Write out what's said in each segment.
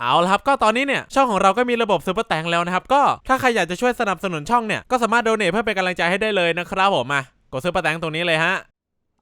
เอาละครับก็ตอนนี้เนี่ยช่องของเราก็มีระบบซูเปอร์แตงแล้วนะครับก็ถ้าใครอยากจะช่วยสนับสนุนช่องเนี่ยก็สามารถโดเนทเพื่อเป็นกำลังใจให้ได้เลยนะครับผมมากดซูเปอร์แตงตรงนี้เลยฮะ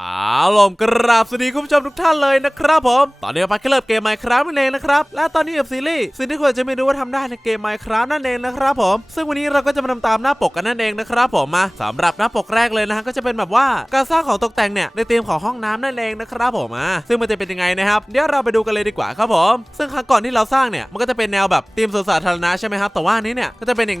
อาลมกราบสวัสดีคุณผู้ชมทุกท่านเลยนะครับผม ตอนนี้เราไปเริ่มเกมไมค์ครับนั่นเองนะครับ และตอนนี้กับซีรีส์สิ่งที่ควรจะไม่รู้ว่าทำได้ในเกมไมค์ครับนั่นเองนะครับผม ซึ่งวันนี้เราก็จะมาทำตามหน้าปกกันนั่นเองนะครับผมมาสำหรับหน้าปกแรกเลยนะฮะก็จะเป็นแบบว่าการสร้างของตกแต่งเนี่ยในธีมของห้องน้ำนั่นเองนะครับผมอะซึ่งมันจะเป็นยังไงนะครับเดี๋ยวเราไปดูกันเลยดีกว่าครับผม ซึ่งครั้งก่อนที่เราสร้างเนี่ยมันก็จะเป็นแนวแบบธีมสวนสาธารณะใช่ไหมครับแต่ว่านี้เนี่ยก็จะเป็นอีก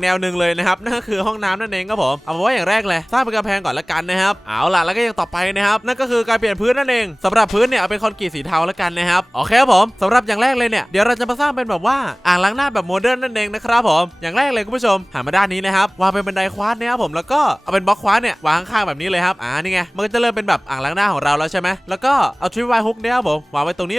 แนวหนึ่งเลยนะครับนั่นก็คือห้องน้ำนั่นเองครับผมเอาเป็นว่าอย่างแรกเลยสร้างเป็นกำแพงก่อนละกันนะครับเอาล่ะแล้วก็ยังต่อไปนะครับนั่นก็คือการเปลี่ยนพื้นนั่นเองสำหรับพื้นเนี่ยเอาเป็นคอนกรีตสีเทาละกันนะครับโอเคครับผมสำหรับอย่างแรกเลยเนี่ยเดี๋ยวเราจะมาสร้างเป็นแบบว่าอ่างล้างหน้าแบบโมเดิร์นนั่นเองนะครับผมอย่างแรกเลยคุณผู้ชมหันมาด้านนี้นะครับวางเป็นบันไดควาดนะครับผมแล้วก็เอาเป็นบล็อกควาดเนี่ยวางข้างๆแบบนี้เลยครับอ่านี่ไงมันก็จะเริ่มเป็นแบบอ่างล้างหน้าของเราแล้วใช่ไหมแล้วก็เอาทริปไวฮุกเนี่ยครับผมวางไว้ตรงนี้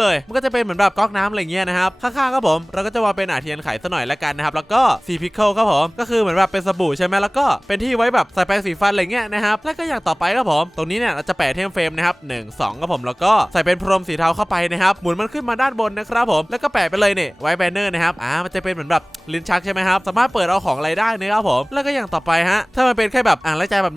เลยมันก็จะเป็นเหมือนแบบก๊อกน้ำอะไรเงี้ยนะครับข้างๆครับผมเราก็จะวางเป็นอาเทียนไขซะหน่อยละกันนะครับแล้วก็สีพิคเกิลครับผมก็คือเหมือนแบบเป็นสบู่ใช่ไหมแล้วก็เป็นที่ไว้แบบใส่แปรงสีฟันอะไรเงี้ยนะครับแล้วก็อย่างต่อไปครับผมตรงนี้เนี่ยเราจะแปะเทมเฟรมนะครับหนึ่งสองครับผมแล้วก็ใส่เป็นพรมสีเทาเข้าไปนะครับหมุนมันขึ้นมาด้านบนนะครับผมแล้วก็แปะไปเลยเนี่ยไว้แบนเนอร์นะครับอ่ามันจะเป็นเหมือนแบบลิ้นชักใช่ไหมครับสามารถเปิดเอาของอะไรได้นะครับผมแล้วก็อย่างต่อไปฮะถ้ามันเป็นแค่แบบอ่างล้างจานแบบ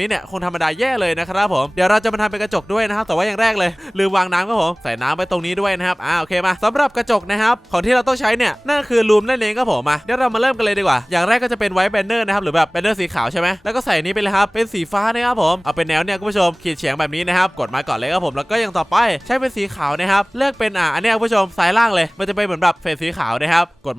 นี้เนี่ยคงธรรมดาแย่เลยนะครับผมเดี๋ยวเราจะมาทำเป็นกระจกด้วยนะครับแต่ว่าอย่างแรกเลยลืมวางน้ำครับผมใส่น้ำไปตรงนี้ด้วยนะครับอ่าโอเคมาสำหรับกระจกนะครับของที่เราต้องใช้เนี่ยนั่นคือลูมนั่นเองครับผมมาเดี๋ยวเรามาเริ่มกันเลยดีกว่า อย่างแรกก็จะเป็นไว้แบนเนอร์นะครับหรือแบบแบนเนอร์สีขาวใช่ไหมแล้วก็ใส่นนี้ไปเลยครับเป็นสีฟ้านะครับผมเอาเป็นแนวเนี่ยคุณผู้ชมขีดเฉียงแบบนี้นะครับกดมาก่อนเลยครับผมแล้วก็อย่างต่อไปใช้เป็นสีขาวนะครับเลือกเป็นอ่าอันนี้ยคุณผู้ชมซ้ายล่างเลยมันจะเป็นเหมือนแบบเฟสสีขาวนะครับกด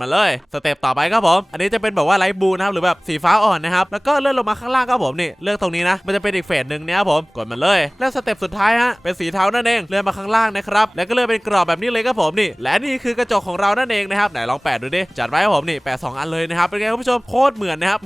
มาเลยสเต็ปต่อไปครับผมอันนี้จะเป็นแบบว่าไลท์บลูนะครับหรือแบบสีฟ้าอ่อนนะครับแล้วก็เลื่อนลงมาข้างล่างครับผมนี่เลือกตรงนี้นะมันจะเป็นอีกเฟสหนึ่งนี่ยครับผมกดมาเลยแล้วสเต็ปสุดท้ายฮะเป็นสีเทานั่นเองเลื่อนมาข้างล่างนะครับแล้วก็เลื่อนเป็นกรอบแบบนี้เลยครับผมนี่ และนี่คือกระจกของเรานั่นเองนะครับไหนลองแปะดูดิจัดไว้ครับผมนี่แปะสองอันเลยนะครับเป็นไงคุณผู้ชมโคตรเหมือนนะครับ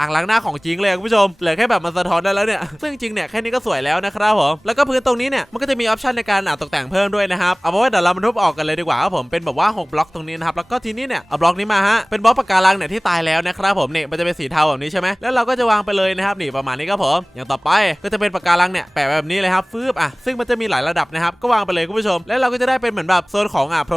อ่างล้างหน้าของจริงเลยคุณผู้ชมเหลือแค่แบบมันสะท้อนได้แล้วเนี่ยซึ่งจริงเนี่ยแค่นี้ก็สวยแล้วนะครับผมแล้วก็พืนตรงนี้เนี่ยมันก็จะมีออปชันในการอ่าตกแต่งเพิ่มด้วยนะครับเอาเป็นว่าเดี๋ยวเรามาทุบออกกันเลยดีกว่าครับผมเป็นแบบว่า 6 บล็อกตรงนี้นะครับแล้วก็ทีนี้เนี่ยเอาบล็อกนี้มาฮะเป็นบล็อกปะการังเนี่ยที่ตายแล้วนะครับผมเนี่ยมันจะเป็นสีเทาแบบนี้ใช่ไหมแล้วเราก็จะวางไปเลยนะครับนี่ประมาณนี้ครับผมอย่างต่อไปก็จะเป็นปะการังเนี่ยแปะแบบนี้เลยครับฟืบอะซึ่งมันจะมีหลายระดับนะครับก็วางไปเลยคุณผู้ชม แล้วเราก็จะได้เป็นเหมือนแบบโซนของอะพร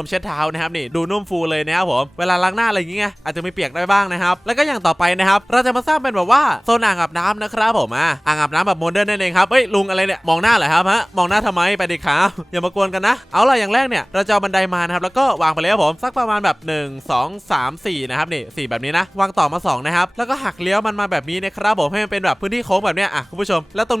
มเช็ดเท้านะครับนี่ดูนุ่มฟูเลยนะครับผมเวลาล้างหน้าอะไรอย่างเงี้ยอาจจะมีเปียกได้บ้างนะครับแล้วก็อย่างต่อไปนะครับเราจะมาสร้างเป็นแบบว่าโซนอ่างอาบน้ำนะครับผมอะอ่างอาบน้ำแบบโมเดิร์นนั่นเองครับเอ้ยลุงอะไรเนี่ยมองหน้าเหรอครับฮะมองหน้าทำไมไปดิครับอย่ามากวนกันนะ เอาล่ะอย่างแรกเนี่ยเราจะเอาบันไดมานะครับแล้วก็วางไปเลยครับผมสักประมาณแบบ 1 2 3 4นะครับนี่สี่แบบนี้นะ วางต่อมา2นะครับแล้วก็หักเลี้ยวมันมาแบบนี้นะครับผมให้มันเป็นแบบพื้นที่โค้งแบบเนี้ยอะคุณผู้ชม แล้วตรง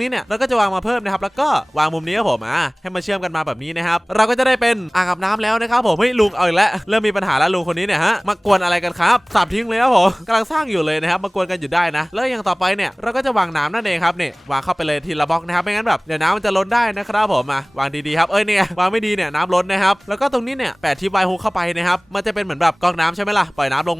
นี้เนี่ยเราก็จะวางมาเพิ่มนะครับแล้วก็วางมุมนี้ครับผมอะให้มาเชื่อมกันมาแบบนี้นะครับเราก็จะได้เป็นอ่างอาบน้ำแล้วนะครับผมเฮ้ยลุงเอาอีกแล้วเริ่มมีปัญหาแล้วลุงคนนี้เนี่ยฮะมากวนอะไรกันครับสับทิ้งเลยครับผมกำลังสร้างอยู่เลยนะครับมากวนกันอยู่ได้นะ แล้วอย่างต่อไปเนี่ยเราก็จะวางน้ำนั่นเองครับนี่วางเข้าไปเลยทีละบล็อกนะครับไม่งั้นแบบเดี๋ยวน้ำมันจะล้นได้นะครับผมมาวางดีๆครับเอ้ยเนี่ยวางไม่ดีเนี่ยน้ำล้นนะครับแล้วก็ตรงนี้เนี่ยแปะทิปไวฮุกเข้าไปนะครับมันจะเป็นเหมือนแบบกองน้ำใช่ไหมล่ะปล่อยน้ำลง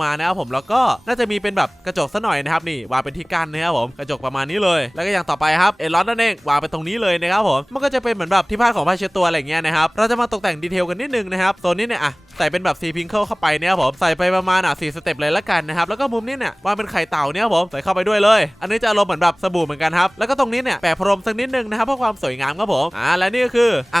มานะครับผมแล้วก็น่าจะมีเป็นแบบกระจกซะหน่อยนะครับนี่วางเป็นที่กั้นนะครับผมกระจกประมาณนี้เลย แล้วก็อย่างต่อไปครับเอลอนนั่นเองวางไปตรงนี้เลยนะครับผมมันก็จะเป็นเหมือนแบบที่พาดของผ้าเช็ดตัวอะไรเงี้ยนะครับเราจะมาตกแต่งดีเทลกันนิดนึงนะครับโซนนี้เนี่ยอะ ส่เป็นแบบซีพิงเกิลเข้าไปเนี่ยครับผมใส่ไปประมาณอะสี่สเต็ปเลยละกันนะครับแล้วก็มุมนี้เนี่ยวางเป็นไข่เต่าเนี่ยครับผมใส่เข้าไปด้วยเลย อันนี้จะอารมณ์เหมือนแบบสบู่เหมือนกันครับแล้วก็ตรงนี้เนี่ยแปะพรมสักนิดนึงนะครับเพื่อความสวยงามครับผมอ่าและนี่ก็คืออ่า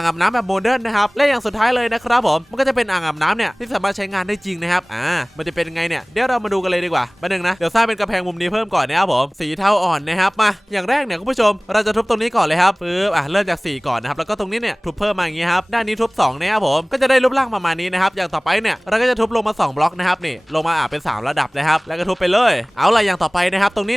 งอาบน้ำแบบโมเดิร์นนะครับและอย่างสุดท้ายเลยนะครับผมมันก็จะเป็นอ่างอาบน้ำเนี่ยที่สามารถใช้งานได้จริงนะครับอ่ามันจะเป็นไงเนี่ยเดี๋ยวเรามาดูกันเลยดีกว่าแป๊บนึงนะเดี๋ยวสร้างเป็นกระแพงมุมนี้เพิ่มก่อนนะครับผมสีเทาอ่อนนะครับมาอย่างแรกเนี่ยคุณผู้ชม เราจะทุบตรงนี้ก่อนเลยครับปึ๊บอะเริ่มจาก 4 ก่อนนะครับแล้วก็ตรงนี้เนี่ยทุบเพิ่มมาอย่างงี้ครับด้านนี้ทุบ2นะครับผมก็จะได้รูปร่างประมาณนี้นะครับอย่างต่อไปเนี่ยเราก็จะทุบลงมา 2 บล็อกนะครับนี่ลงมาอะเป็น 3 ระดับนะครับแล้วก็ทุบไปเลย เอาล่ะอย่างต่อไปนะครับตรงนี้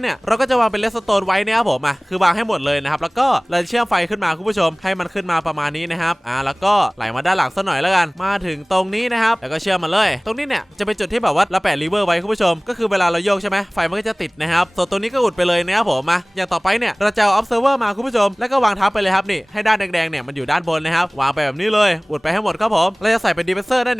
เนี่ยเราก็จะวางเป็นเลสโตนไว้นะครับผมอะคือวางให้หมดเลยนะครับแล้วก็เราจะเชื่อมไฟขึ้นมาคุณผู้ชม ให้มันขึ้นมาประมาณนี้นะครับอ่าแล้วก็ไหลมาด้านหลังสักหน่อยแล้วกันมาถึงตรงนี้นะครับแล้วก็เชื่อมมาเลย ตรงนี้เนี่ยจะเป็นจุดที่แบบว่าเราแปะรีเวอร์ไว้คุณผู้ชม ก็คือเวลาเราโยกใช่ไหมไฟมันก็จะติดนะครับส่วนตรงนี้ก็อุดไปเลยนะครับผมมาอย่างต่อไปเนี่ยเราจะเอา observer มาคุณผู้ชม แล้วก็วางทับไปเลยครับนี่ให้ด้านแดงๆเนี่ยมันอยู่ด้านบนนะครับวางไปแบบนี้เลยอุดไปให้หมดครับผมเราจะใส่เป็นดีเพเซอร์นั่น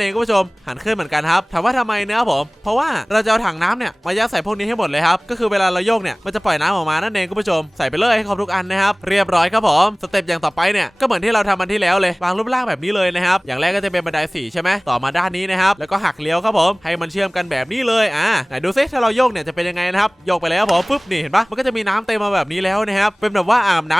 เองคุณผู้ชมหันขึ้นเหมือนกันครับถามว่าทำไมเนะครับผมเพราะว่าเราจะเอาถังน้ำเนี่ยมายัดใส่พวกนี้ให้หมดเลยครับก็คือเวลาเราโยกเนี่ยมันจะปล่อยน้ำออกมานั่นเองคุณผู้ชมใส่ไปเลยให้ครบทุกอันนะครับเรียบร้อยครับผมสเต็ปอย่างต่อไปเนี่ยก็เหมือนที่เราทำมันที่แล้วเลยวางรูปร่างแบบนี้เลยนะครับอย่างแรกก็จะเป็นบันไดสีใช่ไหมต่อมาด้านนี้นะครับแล้วก็หักเลี้ยวครับผมให้มันเชื่อมกันแบบนี้เลยอ่าไหนดูซิถ้าเราโยกเนี่ยจะเป็นยังไงนะครับโยกไปแล้วผมปุ๊บนี่เห็นปะมันก็จะมีน้ำเต็มมาแบบนี้แล้วนะครับเป็นแบบว่าอาบน้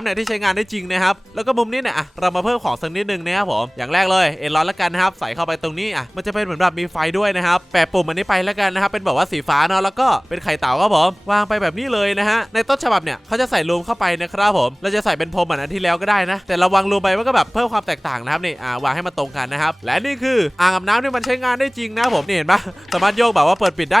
ำเนี่ยที่ใช้งานได้จริงนะครับแล้วก็มุมนี้เนี่ยอะเรามาเพิ่มของสักนิดนึงนะครับผมอย่างแรกเลยเอ็นร้อนละกันนะครับใส่เข้าไปตรงนี้อะมันจะเป็นเหมือนแบบมีไฟด้วยนะครับแปะปุ่มอันนี้ไปแล้วกันนะครับเป็นแบบว่าสีฟ้าเนาะแล้วก็เป็นไข่เต่าครับผมวางไปแบบนี้เลยนะฮะในต้นฉบับเนี่ยเขาจะใส่รูมเข้าไปนะครับผมเราจะใส่เป็นพรมเหมือนอันที่แล้วก็ได้นะ แต่ราวางรูมไปมันก็แบบเพิ่มความแตกต่างนะครับนี่อ่าวางให้มันตรงกันนะครับและนี่คืออ่างอาบน้ำที่มันใช้งานได้จริงนะผมนี่เห็นปะสามารถโยกแบบว่าเปิดปิดได้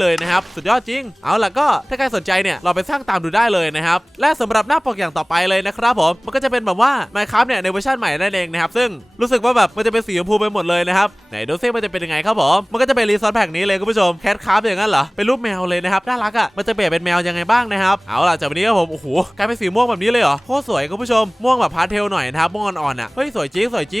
เลยนะครับสุดยอดจริง เอาล่ะก็ถ้าใครสนใจเนี่ยเราไปสร้างตามดูได้เลยนะครับและสำหรับหน้าปกอย่างต่อไปเลยนะครับผมมันก็จะเป็นแบบว่า Minecraft เนี่ยในเวอร์ชันใหม่นั่นเองนะครับซึ่งรู้สึกว่าแบบมันจะเป็นสีชมพูไปหมดเลยนะครับไหนดูซิมันจะเป็นยังไงครับผมมันก็จะเป็นรีซอสแพ็กนี้เลยคุณผู้ชมแคทคราฟอย่างนั้นเหรอเป็นรูปแมวเลยนะครับน่ารักอะมันจะเปลี่ยนเป็นแมวยังไงบ้างนะครับเอาล่ะจากวันนี้ครับผมโอ้โหกลายเป็นสีม่วงแบบนี้เลยเหรอโคตรสวยคุณผู้ชมม่วงแบบพาสเทลหน่อยนะครับม่วงอ่อนๆอะเฮ้ยสวยจริงสวยจริ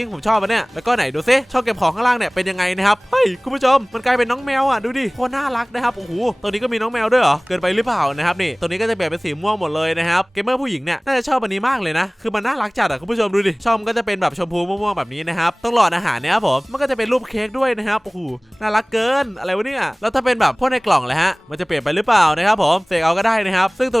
งผมชอบอันเนี่ยแล้วก็ไหนดูซิชองเก็บของข้างล่างเนี่ยเป็นยังไงนะครับเฮ้ยคุณผู้ชมมันกลายเป็นน้องแมวอะดูดิโคตรน่ารักนะครับโอ้โหตัวนี้ก็มีน้องแมวด้วยเหรอเกินไปหรือเปล่านะครับนี่ตัวนี้ก็จะเปลี่ยนเป็นสีม่วงหมดเลยนะครับเกมเมอร์ผู้หญิงเนี่ยน่าจะชอบอันนี้มากเลยนะคือมันน่ารักจัดอะคุณผู้ชมดูดิชองมันก็จะเป็นแบบชมพูม่วงๆแบบนี้นะครับต้องหลอดอาหารเนี่ยครับผมมันก็จะเป็นรูปเค้กด้วยนะครับโอ้โหน่ารักเกินอะไรวะเนี่ยแล้วถ้าเป็นแบบพวกในกล่องเลยฮะมันจะเปลี่ยนไปหรือเปล่านะครับผมเสกเอาก็ได้นะครับ ซึ่งตร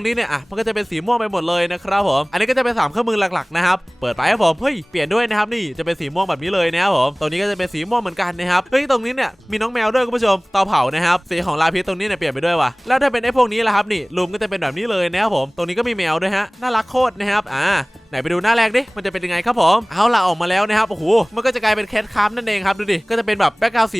งนี้เนี่ยอะมันก็จะเป็นสีม่วงไปหมดเลยนะครับผมอันนี้ก็จะเป็นสามเครื่องมือหลักๆนะครับเปิดไปครับผมเฮ้ยเปลี่ยนด้วยนะครับนี่จะเป็นสีม่วงแบบนี้เลยนะครับผมตรงนี้ก็จะเป็นสีม่วงเหมือนกันนะครับเฮ้ยตรงนี้เนี่ยมีน้องแมวด้วยคุณผู้ชมเตาเผานะครับสีของลาพิษตรงนี้เนี่ยเปลี่ยนไปด้วยว่ะแล้วถ้าเป็นไอ้พวกนี้ล่ะครับนี่ลุมก็จะเป็นแบบนี้เลยนะครับผมตรงนี้ก็มีแมวด้วยฮะน่ารักโคตรนะครับอ่า ไหนไปดูหน้าแรกดิ มันจะเป็นยังไงครับผม เอาล่ะออกมาแล้วนะครับ โอ้โห มันก็จะกลายเป็นแคทคัมนั่นเองครับ ดูดิ ก็จะเป็นแบบแบ็กกราวสี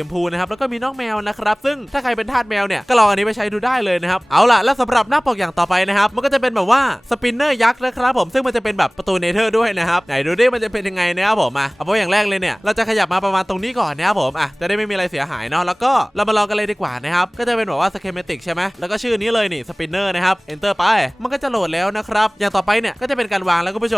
ชมพูนะครับ แล้วก็มีน้องแมวนะครับ ซึ่งถ้าใครเป็นทาสแมวเนี่ย ก็ลองอันนี้ไปใช้ดูได้เลยนะครับ เอาล่ะ แล้วสำหรับหน้าปกอย่างต่อไปนะครับ มันก็จะเป็นแบบว่าสปินเนอร์ยักษ์นะครับผม ซึ่งมันจะเป็นแบบประตูเนเธอร์ด้วยนะครับ ไหนดูดิ มันจะเป็นยังไงนะครับผมมาเอาเป็นว่าอย่างแรกเลยเนี่ย เราจะขยับมาประมาณตรงนี้ก่อนนะครับผมอะจะได้ไม่มีอะไรเสียหายเนาะ แล้วก็เรามาลองกันเลยดีกว่านะครับ ก็จะเป็นแบบว่าสเคมติกใช่ไหมแล้วก็ชื่อนี้เลยนี่สปินเนอร์นะครับ enter ไป มันก็จะโหลดแล้วนะครับอย่างต่อไปเนี่ยก็จะเป็นการวางแล้วคุณผู้ชม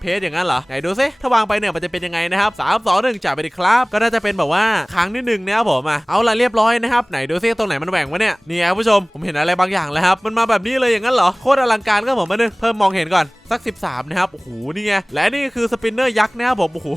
เพจอย่างนั้นเหรอ ไหนดูซิถ้าวางไปเนี่ยมันจะเป็นยังไงนะครับสามสองหนึ่งจ่ายไปดิครับ ก็น่าจะเป็นแบบว่าค้างนิดนึงนะครับผมอะเอาละเรียบร้อยนะครับไหนดูซิตรงไหนมันแหว่งวะเนี่ยนี่ครับผู้ชมผมเห็นอะไรบางอย่างแล้วครับมันมาแบบนี้เลยอย่างนั้นเหรอโคตรอลังการก็ผมมาหนึงเพิ่มมองเห็นก่อนสัก 13 นะครับ โอ้โห นี่ไง และนี่คือสปินเนอร์ยักษ์นะครับผม โอ้โห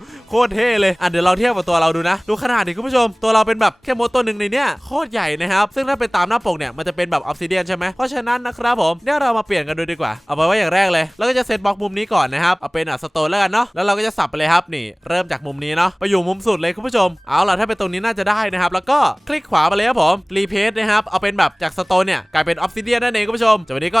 โคตรเท่เลย อะ เดี๋ยวเราเทียบกับตัวเราดูนะ ดูขนาดดิคุณผู้ชม ตัวเราเป็นแบบแค่มดตัวหนึ่งในเนี้ยโคตรใหญ่นะครับ ซึ่งถ้าเป็นตามหน้าปกเนี่ย มันจะเป็นแบบออฟซิเดียนใช่ไหมเพราะฉะนั้นนะครับผมเดี๋ยเรามาเปลี่ยนกันดูดีกว่า เอาไปไว้อย่างแรกเลย แล้วก็จะเซตบล็อกมุมนี้ก่อนนะครับเอาเป็นอะสโตนแล้วกันเนาะแล้วเราก็จะสับไปเลยครับนี่ เริ่มจากมุมนี้เนาะไปอยู่มุมสุดเลยคุณผู้ชมเอาล่ะถ้าเป็นตรงนี้น่าจะได้นะครับ แล้วก็คลิกขวาไปเลยครับผมรีเพสนะครับเอาเป็นแบบจากสโตนเนี่ยกลายเป็นออฟซิเดียนนั่นเองคุณผู้ชมจากวันนี้ก็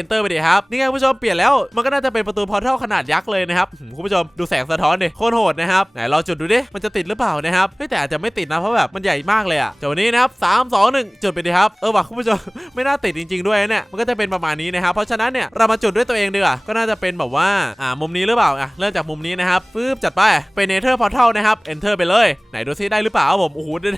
enter ไปดิครับนี่ไงคุณผู้ชมเปลี่ยนแล้วมันก็น่าจะเป็นประตูพอร์ทัลขนาดยักษ์เลยนะครับคุณผู้ชมดูแสงสะท้อนดิโคตรโหดนะครับไหนเราจุดดูดิมันจะติดหรือเปล่านะครับแต่อาจจะไม่ติดนะเพราะแบบมันใหญ่มากเลยอะจากวันนี้นะครับสามสองหนึ่งจุดไปดิครับเออว่ะคุณผู้ชมไม่น่าติดจริง ๆด้วยเนี่ยมันก็จะเป็นประมาณนี้นะครับเพราะฉะนั้นเนี่ยเรามาจุดด้วยตัวเองดีกว่าก็น่าจะเป็นแบบว่าอ่ามุมนี้หรือเปล่าอะเริ่มจากมุมนี้นะครับปึ๊บจัดไปเป็นเนเธอร์พอร์ทัลนะครับ enter ไปเลยไหนดูซิได้หรือเปล่าครับผมโอ้โห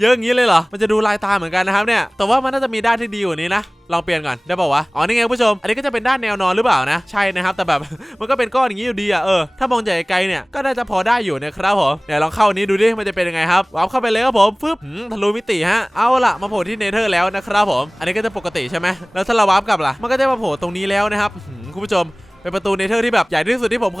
เยอะอย่างนี้เลยเหรอมันจะดูลายตาเหมือนกันนะครับเนี่ยแต่ว่ามันน่าจะมีด้านที่ดีกว่านี้นะลองเปลี่ยนก่อนได้ป่าวะ อ๋อ นี่ไงผู้ชม อันนี้ก็จะเป็นด้านแนวนอนหรือเปล่านะ ใช่นะครับ แต่แบบ มันก็เป็นก้อนอย่างนี้อยู่ดีอะ เออ ถ้ามองจากไกลเนี่ย ก็น่าจะพอได้อยู่นะครับผมเดี๋ยวลองเข้านี้ดูดิ มันจะเป็นยังไงครับวาร์ปเข้าไปเลยครับผม ฟึบทะลุมิติฮะ เอาล่ะ มาโผล่ที่เนเธอร์แล้วนะครับผม อันนี้ก็จะปกติใช่ไหม แล้วถ้าเราวาร์ปกลับล่ะ มันก็จะมาโผล่ตรงนี้แล้วนะครับคุณผู้ชม เป็นประตูเนเธอร์ที่แบบใหญ่ที่สุดที่ผมเ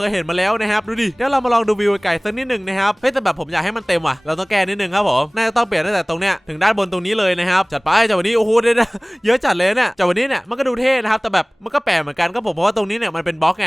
คยเห็นมาแล้วนะครับดูดิเดี๋ยวเรามาลองดูวิวไกลสักนิดหนึ่งนะครับเฮ้ยแต่แบบผมอยากให้มันเต็มว่ะเราต้องแก้นิดนึงครับผมน่าจะต้องเปลี่ยนตั้งแต่ตรงเนี้ยถึงด้านบนตรงนี้เลยนะครับจัดไปจากวันนี้โอ้โหเดี๋ยเยอะจัดเลยเนี่ยจากวันนี้เนี่ยมันก็ดูเท่นะครับแต่แบบมันก็แปลกเหมือนกันก็ผมเพราะว่าตรงนี้เนี่ยมันเป็นบล็อกไง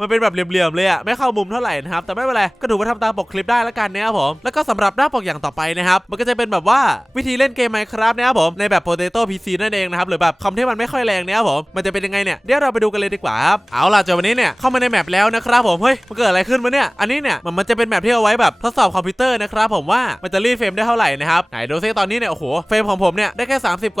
มันเป็นแบบเหลี่ยมๆเลยอะไม่เข้ามุมเท่าไหร่นะครับแต่ไม่เป็นไรก็ถือว่าทำตามปกคลิปได้แล้วกันนะครับผมแล้วก็สำหรับหน้าปกอย่างต่อไปนะครับมันก็จะเป็นแบบว่าวิธีเล่นเกม Minecraft นะครับผมในแบบ Potato PC นั่นเองนะครับหรือแบบคอมที่มันไม่ค่อยแรงนะครับผมมันจะเป็นยังไงเนี่ยเดี๋ยวเราไปดูกันเลยดีกว่าครับเอาล่ะจากวนี้เนี่ยเข้ามาในแมปแล้วนะครับผมเฮ้ยมันเกิดอะไรขึ้นมาเนี่ยอันนี้เนี่ยมันมันจะเป็นแมปที่เอาไว้แบบทดสอบคอมพิวเตอร์นะครับผมว่ามันจะรีดเฟรมได้เท่าไหร่นะครับไหนดูซิตอนนี้เนี่ยโอ้โหเฟรมของผมเนี่ยได้แค่ 30 ก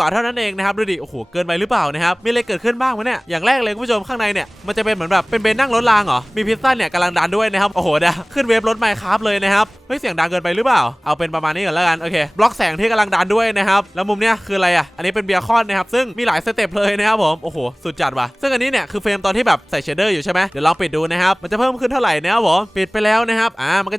ว่าเท่านั้นเองนะครับดูดิโอ้โหเกินไปหรือเปล่านะครับมีอะไรเกิดขึ้นบ้างวะเนี่ยอย่างแรกเลยคุณผู้ชมข้างในเนี่ยมันจะเป็นเหมือนแบบเป็นเบนนั่งรถรางเหรอมีพิซซ่าเนี่ยกำลังดันด้วยนะครับโอ้โหเดี๋ยวขึ้นเวฟรถไมค์ครับเลยนะครับเฮ้ยเสียงดังเกินไปหรือเปล่า เอาเป็นประมาณนี้ก่อนแล้วกันโอเคบล็อกแสงที่กำลังดันด้วยนะครับแล้วมุมเนี้ยคืออะไรอะอันนี้เป็นเบียร์คอนนะครับซึ่งมีหลายสเต็ปเลยนะครับผมโอ้โหสุดจัดว่ะซึ่งอันนี้เนี่ยคือเฟรมตอนที่แบบใส่เชดเดอร์อยู่ใช่ไหมเดี๋ยวลองปิดดูนะครับมันจะเพิ่มขึ้นเท่าไหร่นะครับผมปิดไปแล้วนะครับอ่ามันก็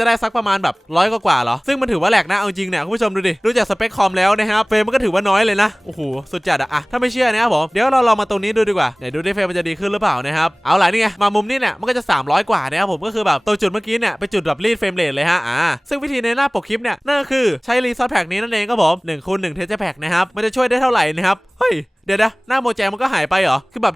จะได้สักประมาณแบบร้อยกว่าๆหรอซึ่งมันถือว่าแหลกนะเอาจริงเนี่ยคุณผู้ชมดูดิดูจากสเปคคอมแล้วนะครับเฟรมมันก็ถือว่าน้อยเลยนะโอ้โหสุดจัดอะอะถ้าไม่เชื่อนะครับผมเดี๋ยวเราลองมาตรงนี้ดูดีกว่าไหนดูดิเฟรมมันจะดีขึ้นหรือเปล่านะครับเอาล่ะนี่ไงมามุมนี้เนี่ยมันก็จะ 300 กว่านะครับผมก็คือแบบตัวจุดเมื่อกี้เนี่ยไปจุดแบบรีดเฟรมเรทเลยฮะอ่าซึ่งวิธีในหน้าปกคลิปเนี่ยนั่นก็คือใช้รีซอสแพ็กนี้นั่นเองครับผม1คูณ1เทสแพ็กนะครับมันจะช่วยได้เท่าไหร่นะครับเฮ้ย ดี๋ยวนะหน้าโมแจมันก็หายไปเหรอ คือแบบ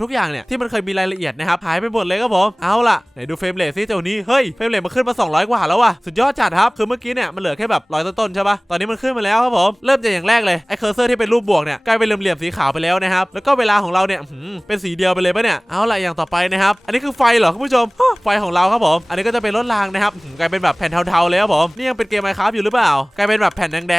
ทุกอย่างเนี่ยที่มันเคยมีรายละเอียดนะครับหายไปหมดเลยครับผม เอาล่ะไหนดูเฟรมเรทซิเจ้านี้ เฮ้ยเฟรมเรทมันขึ้นมา 200 กว่าแล้วว่ะ สุดยอดจัดครับ คือเมื่อกี้เนี่ยมันเหลือแค่แบบร้อยต้นๆใช่ปะตอนนี้มันขึ้นมาแล้วครับผม เริ่มจากอย่างแรกเลยไอ้เคอร์เซอร์ที่เป็นรูปบวกเนี่ยกลายเป็นเหลี่ยมๆสีขาวไปแล้วนะครับ แล้วก็เวลาของเราเนี่ยเป็นสีเดียวไปเลยปะเนี่ย เอาล่ะอย่างต่อไปนะครับอันนี้คือไฟเหรอคุณผู้ชมไฟของเราครับผม อันนี้ก็จะเป็นรถรางนะครับกลายเป็นแบบแผ่นเทาๆเลยครับผมนี่ยังเป็นเกมไมค์ครับอยู่หรือเปล่ากลายเป็นแบบแผ่นแด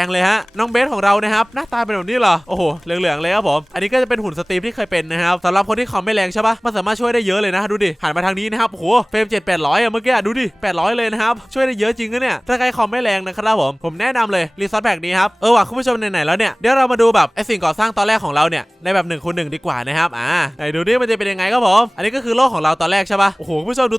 งๆเลยฮะน้องเบสของเรานะครับหน้าตาเป็นแบบนี้เหรอโอ้โหเหลืองๆเลยครับผมอันนี้ก็จะเป็นหุ่นสตรีมที่เคยเป็นนะครับสำหรับคนที่คอมไม่แรงใช่ปะมันสามารถช่วยได้เยอะเลยนะดูดิหันมาทางนี้นะครับโอ้โหเฟรม7 800อะเมื่อกี้อะดูดิ800เลยนะครับช่วยได้เยอะจริงนะเนี่ยถ้าใครคอมไม่แรงนะครับผมผมแนะนำเลยรีซอสแพ็กนี้ครับเออว่ะคุณผู้ชมไหนๆแล้วเนี่ยเดี๋ยวเรามาดูแบบไอสิ่งก่อสร้างตอนแรกของเราเนี่ยในแบบ1นคูณหดีกว่านะครับอ่าไหนดูดิมันจะเป็นยังไงครับผมอันนี้ก็คือโลกของเราตอนแรกใช่ปะโอ้โหคุณผู้ชมดู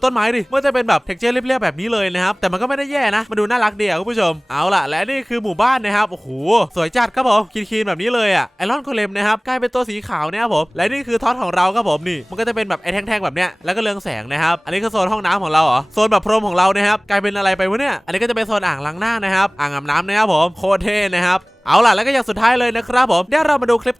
ต้นไม้ดิมันจะเป็นแบบเท็กเจอร์เรียบๆแบบนี้เลยนะครับแต่มันก็ไม่ได้แย่นะมาดูน่ารักดีอะคุณผู้ชมเอาล่ะและนี่คือหมู่บ้านนะครับโอ้โหสวยจัดครับผมคีนๆแบบนี้เลยอะไอรอนโคเลมนะครับกลายเป็นตัวสีขาวเนี่ยครับผมและนี่คือท็อตของเราครับผมนี่ มันก็จะเป็นแบบไอแท่งๆแบบเนี้ยแล้วก็เรืองแสงนะครับ อันนี้คือโซนห้องน้ำของเราเหรอโซนแบบพรมของเรานะครับกลายเป็นอะไรไปวะเนี่ยอันนี้ก็จะเป็นโซนอ่างล้างหน้านะครับอ่างอาบน้ำนะครับผมโคตรเท่นะครับเอาล่ะแล้วก็อย่างสุดท้ายเลยนะครับผมเดี๋ยวเรามาดูคลิป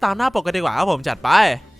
ตามหน้าปกกันดีกว่าครับผมจัดไป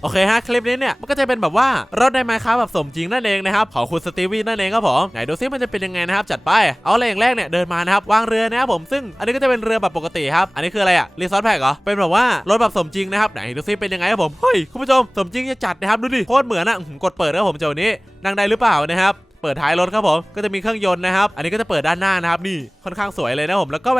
โอเคฮะคลิปนี้เนี่ยมันก็จะเป็นแบบว่ารถในไมค์ครับแบบสมจริงนั่นเองนะครับของคุณสตีวีนั่นเองครับผมไหนดูซิมันจะเป็นยังไงนะครับจัดไปเอาเลยอย่างแรกเนี่ยเดินมานะครับวางเรือนะครับผมซึ่งอันนี้ก็จะเป็นเรือแบบปกติครับอันนี้คืออะไรอะรีซอสแพ็กเหรอเป็นแบบว่ารถแบบสมจริงนะครับไหนดูซิเป็นยังไงครับผมเฮ้ยคุณผู้ชมสมจริงจะจัดนะครับดูดิโคตรเหมือนอะกดเปิดครับผมเจ้านี้นั่งได้หรือเปล่านะครับเปิดท้ายรถครับผมก็จะมีเครื่องยนต์นะครับ อันนี้ก็จะเปิดด้านหน้านะครับนี่ค่อนข้างสวยเลยนะผมแล้วก็เว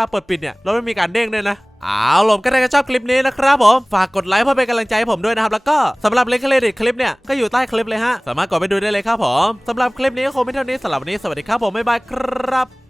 ลาเปิดปิดเนี่ยรถไม่มีการเด้งด้วยนะ เอาลมก็ได้ก็ชอบคลิปนี้นะครับผม ฝากกดไลค์เพื่อเป็นกำลังใจให้ผมด้วยนะครับ แล้วก็สำหรับเลคเคเลดิตคลิปเนี่ยก็อยู่ใต้คลิปเลยฮะ สามารถกดไปดูได้เลยครับผมสำหรับคลิปนี้คงไม่เท่านี้สำหรับวันนี้สวัสดีครับผมบ๊ายบายครับ